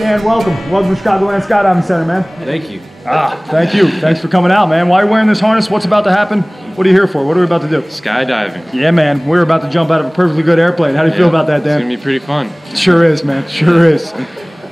Dan, welcome. Welcome to Chicagoland Skydiving Center, man. Thank you. Ah, thank you. Thanks for coming out, man. Why are you wearing this harness? What's about to happen? What are you here for? What are we about to do? Skydiving. Yeah, man. We're about to jump out of a perfectly good airplane. How do you feel about that, Dan? It's gonna be pretty fun. Sure is, man. Sure is.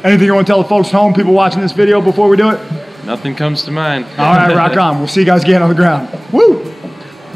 Anything you want to tell the folks at home, people watching this video before we do it? Nothing comes to mind. All right, rock on. We'll see you guys again on the ground. Woo!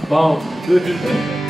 Boom.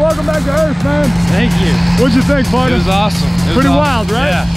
Welcome back to Earth, man. Thank you. What'd you think, It was awesome. It was Pretty awesome. wild, right? Yeah.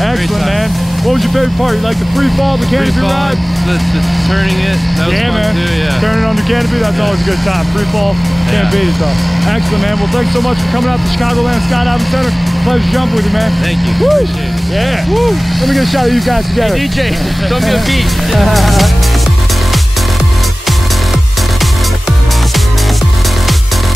Excellent, man. What was your favorite part? You like the free fall, the Free canopy fall, ride? the, the turning it. That was yeah, fun man. too. Yeah. Turning on the canopy, that's always a good time. Free fall, can't Yeah. beat it though. Excellent, man. Well, thanks so much for coming out to Chicagoland Skydiving Center. Pleasure jumping with you, man. Thank you. Woo! Yeah. Woo! Let me get a shot of you guys together. DJ, throw me a beat.